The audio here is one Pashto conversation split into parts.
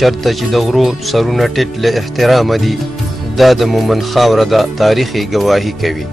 چرته چې د غرو سرونه ټیټ له احترام دي دا د مومن خاوره ده تاریخي گواهی کوي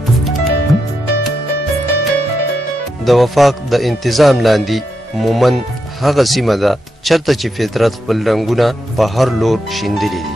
د وفاق د انتظام لاندې مومن هغه سیمه ده چرته چې فطرت خپل رنګونه په هر لور شیندلي دي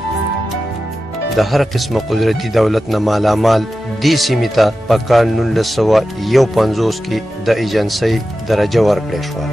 د هر قسم قدرتي دولت نه مالامال دې سیمې ته په کال 1951 کې د ایجنسۍ درجه ورکړې شوه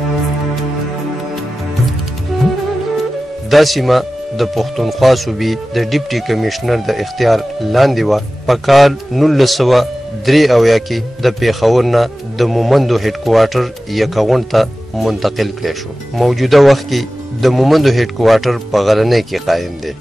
دا سیمه د پښتونخوا صوبې د ډیپټي کمشنر د اختیار لاندې و په کال 1903 کې د پیښور نه د مومندو هډکوارټر یکاون ته منتقل کړی شو موجوده وخت کې د مومندو هډ کوارټر په غرنۍ کې قائم دی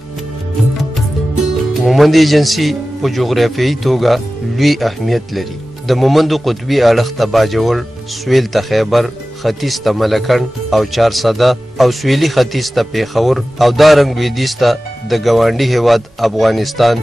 مومند ایجنسی په جغرافیایي توګه لوی اهمیت لري د مومندو قطبي اړخ ته باجوړ سویل ته خیبر ختیځ ته ملکن او چارسده او سویلي ختیځ ته پیښور او دا رنګ لویدیځ ته د ګاونډي هیواد افغانستان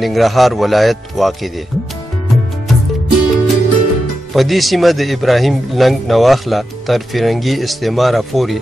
ننګرهار ولایت واقع دی په دې سیمه د ابراهیم لنګ نواخله تر فرنګي استعماره پورې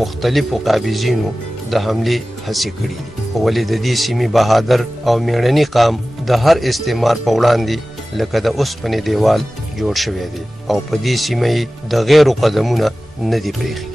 مختلفو قابضینو د حمله هڅې کړې دي ولې د دې سیمې بهادر او میړنی قام د هر استعمار په وړاندې لکه د اوسپنې دیوال جوړ شوی دی او په دې سیمه یې د غیرو قدمونه نه دی پریخي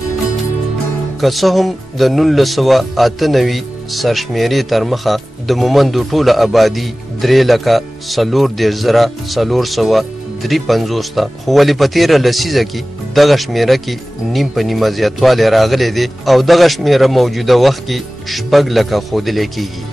که څه هم د 1998 سرشمیرې تر مخه د مومندو ټوله آبادی درې لکه څلور دېرش زره څلور سوه دري پنځوس ته خو ولې په تېره لسیزه کې دغه شمېره کې نیم په نیمه زیاتوالی راغلی دی او دغه شمېره موجوده وخت کې شپږ لکه ښودلی کېږي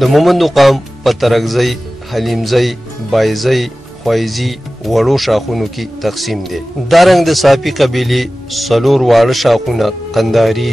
د مومندو قام په ترکزۍ حلیمزۍ بایزۍ خوایزی وړو شاخونو کې تقسیم دی دا رنګ د ساپی قبیله سلور واړه شاخونه قنداری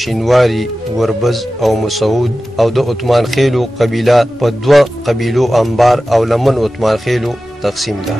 شینواری وربز او مسعود او د عثمان خیلو قبیله په دوه قبیلو انبار او لمن عثمان خیلو تقسیم ده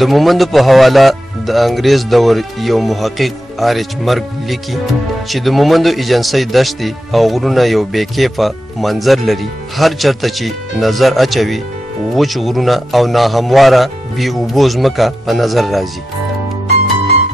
د مومند په حواله د انګریز دور یو محقق آرچ مرګ لیکي چې د مومندو ایجنسۍ دشتې او غرونه یو بې کیفه منظر لري هر چرته چې نظر اچوي وچ غرونه او ناهمواره بي اوبو ځمکه په نظر راځي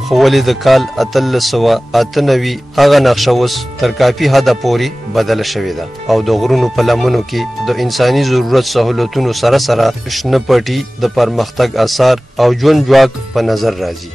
خو ولې د کال اتلس سوه اته نوي هغه نقشه اوس تر کافي حده پورې بدله شوې ده او د غرونو په لمنو کې د انساني ضرورت سهولتونو سره سره شنه پټي د پرمختګ اثار او جون جواک په نظر راځي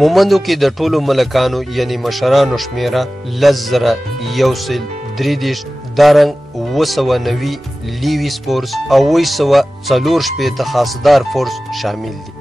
مومندو کې د ټولو ملکانو یعنی مشرانو شمیره لزره یوسل درې دیش دارنګ وسوه نوی لیویس فورس او ویسوه څلور شپې تخاصدار فورس شامل دي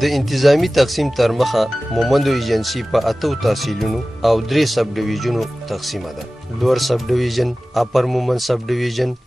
د انتظامی تقسیم تر مخه مومندو ایجنسی په اتو تحصیلونو او درې سب ډیویژنو تقسیم ده لوور سب ډیویژن اپر مومن سب ډیویژن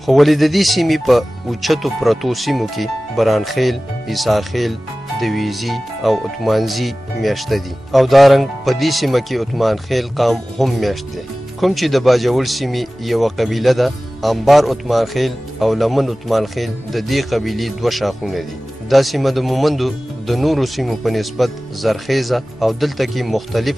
خو ولې د دې سیمې په اوچتو پرتو سیمو کې برانخیل، ایسارخیل، دویزی او عثمانزی میشته دي او دارنګ په دې سیمه کې عثمان خیل قام هم میشت دی کوم چې د باجول سیمې یوه قبیله ده انبار عثمان خیل او لمن عثمان خیل د دې قبیلې دوه شاخونه دي دا سیمه د مومندو د نورو سیمو په نسبت زرخیزه او دلته کې مختلف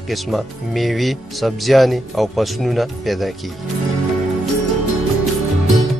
قسمه میوي، سبزیانې او فصلونه پیدا کیږي.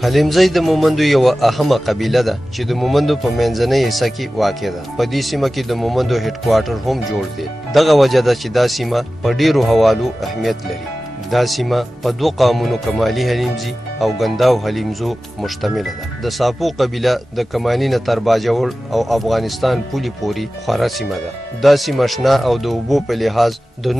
حلیمزی د مومندو یو اهمه قبیله ده چې د مومندو په منځنۍ حصہ کې واقع ده په دې سیمه کې د مومندو هډ کوارټر هم جوړ دی دغه وجه ده چې دا سیمه په ډیرو حوالو اهمیت لري دا سیمه په دوه قامونو کمالي حلیمزي او ګنداو حلیمزو مشتمله ده. د ساپو قبیله د کماني نه تر باجوړ او افغانستان پولې پورې خوره سیمه ده. دا سیمه شنه او د اوبو په لحاظ د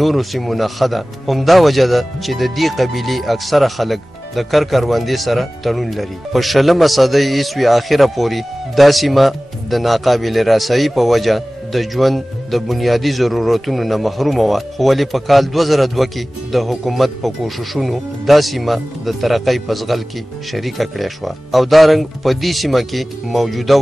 نورو سیمو نه ښه ده. همدا وجه ده چې د دې قبیلې اکثره خلک د کر کروندې سره تړون لري. په شلمه صدۍ عیسوي آخره پورې دا سیمه د ناقابل رسايي په وجه د ژوند د بنیادي ضرورتونو نه محرومه وه، خو ولې په کال دوه زره دوه کې د حکومت په کوششونو دا سیمه د ترقۍ په ځغل کې شریکه کړې شو او دا رنګ په دې سیمه کې موجوده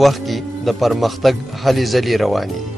وخت کې د پرمختګ هلې ځلې روانې دي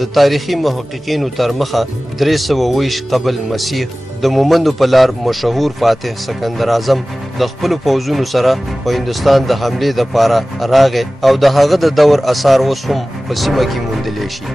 د تاریخي محققینو تر مخه 320 قبل مسیح د مومندو په لار مشهور فاتح سکندر اعظم د خپل پوزونو سره په هندستان د حمله د پاره راغې او د هغه د دور اثار اوس هم په سیمه کې موندل شي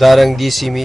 دارنګ دي سیمي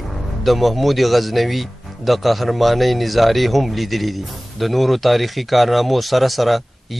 د محمود غزنوي د قهرمانۍ نظارې هم لیدلې دي د نورو تاریخي کارنامو سره سره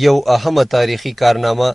یو اهمه تاریخي کارنامه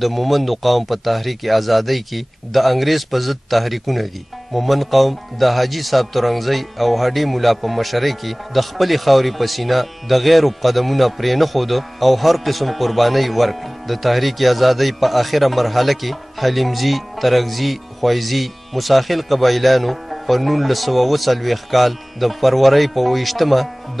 د مومند قوم په تحریک ازادۍ کې د انګریز په ضد تحریکونه دي مومند قوم د حاجی صاحب ترنګزی او هډی مولا په مشرۍ کې د خپل خاورې په سینه د غیر قدمونه پرې نه خود او هر قسم قرباني ورک د تحریک ازادۍ په اخره مرحله کې حلیمزی ترغزی خویزی موساخېل قبایلانو په نولس سوه او څلوېښت کال د فرورۍ په اویشتمه د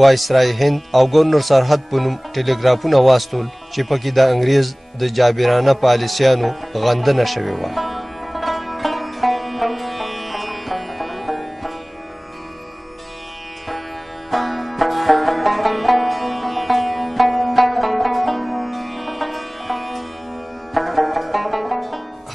وایسرای هند او ګورنر سرحد په نوم ټیلیګرافونه واستول چې پکې د انګریز د جابرانه پالیسیانو غندنه شوې وه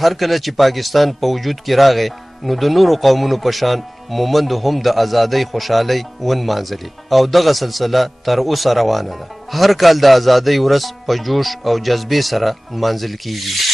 هر کله چې پاکستان په وجود کې راغی نو د نورو قومونو په شان مومندو هم د ازادۍ خوشحالۍ ونمانځلې او دغه سلسله تر اوسه روانه ده هر کال د ازادۍ ورځ په جوش او جذبې سره نمانځل کیږي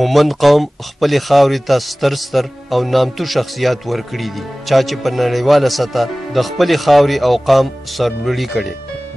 مومند قوم خپلې خاورې ته ستر ستر او نامتو شخصیات ورکړي دي چا چې په نړیواله سطح د خپلې خاورې او قام سرلوړي کړي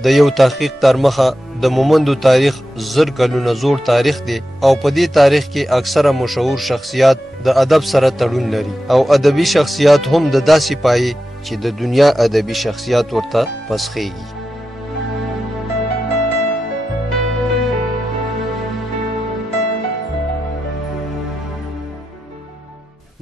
د یو تحقیق تر مخه د مومندو تاریخ زر کلونه زوړ تاریخ دی او په دې تاریخ کې اکثره مشهور شخصیات د ادب سره تړون لري او ادبي شخصیات هم د داسې پایې چې د دنیا ادبي شخصیات ورته پسخېږي.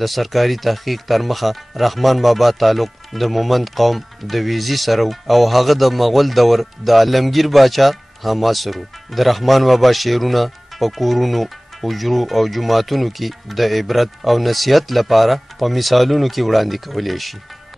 د سرکاري تحقیق تر مخه رحمان بابا تعلق د مومند قوم د ویزي سره او هغه د مغول دور د عالمگیر باچا هما سره د رحمان بابا شعرونه په کورونو حجرو او جماعتونو کې د عبرت او نصیحت لپاره په مثالونو کې وړاندې کولای شي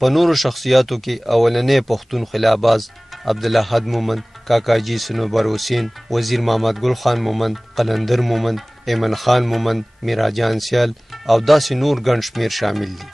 په نورو شخصیاتو کې اولنې پښتون خلاباز عبدالله حد مومند کاکاجی سنوبر حسین وزیر محمد ګل خان مومند قلندر مومند ایمن خان مومند میراجان سیال او داسې نور ګڼ شمیر شامل دي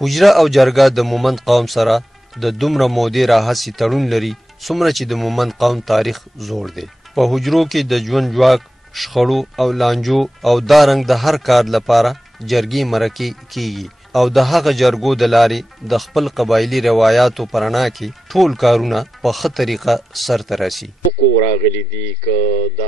حجره او جرګه د مومند قوم سره د دومره مودې راهسي تړون لري څومره چې د مومند قوم تاریخ زوړ دی په حجرو کې د ژوند جواک شخړو او لانجو او دا رنګ د هر کار لپاره جرګې مرکې کیږي او د هغه جرګو د لارې د خپل قبایلی روایاتو په رڼا کې ټول کارونه په ښه طریقه سرته راسي. ټکو راغلي دي که د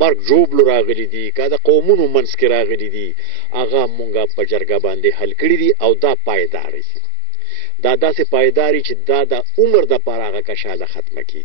مرګ ژوبلو راغلي دي که د قومونو منځ کې راغلي دي هغه مونږه په جرګه باندې حل کړي دي او دا پایداري دا داسې پایداري چې دا د عمر د پاره هغه کشاله ختمه کی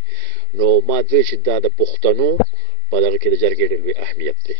نو ما دوی چې دا د پښتنو په دغه کې د جرګې ډېر لوی اهمیت دی.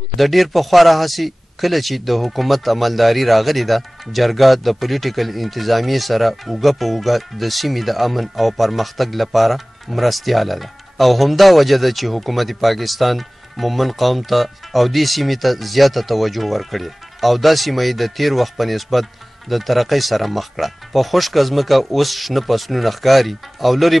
د ډېر پخوا راهسې کله چې د حکومت عملداري راغلې ده، جرګه د پولیټیکل انتظامیې سره اوږه په اوږه د سیمې د امن او پرمختګ لپاره مرستیاله ده او همدا وجه ده چې حکومت پاکستان مومن قوم ته او دې سیمې ته زیاته توجه ورکړې او دا سیمه یې د تېر وخت په نسبت د ترقۍ سره مخ کړه. په خشکه ځمکه اوس شنه فصلونه ښکاري او لرې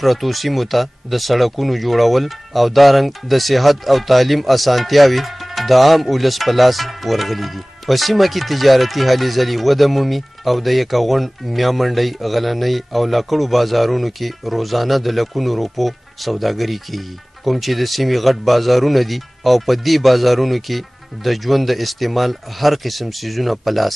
پرتو سیمو ته د سړکونو جوړول او دا رنګ د صحت او تعلیم اسانتیاوې د عام ولس په لاس ورغلي دي. په سیمه کې تجارتي هلې ځلې وده مومي او د یکه غونډ، میامنډۍ، غلنۍ او لکړو بازارونو کې روزانه د لکونو روپو سوداګري کیږي کوم چې د سیمې غټ بازارونه دي او په دې بازارونو کې د ژوند د استعمال هر قسم سیزونه په لاس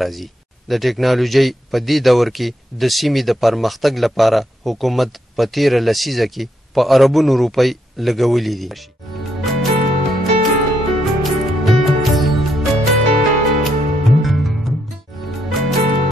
راځي د ټکنالوژۍ په دې دور کې د سیمې د پرمختګ لپاره حکومت په تیره لسیزه کې په اربونو روپۍ لګولې دي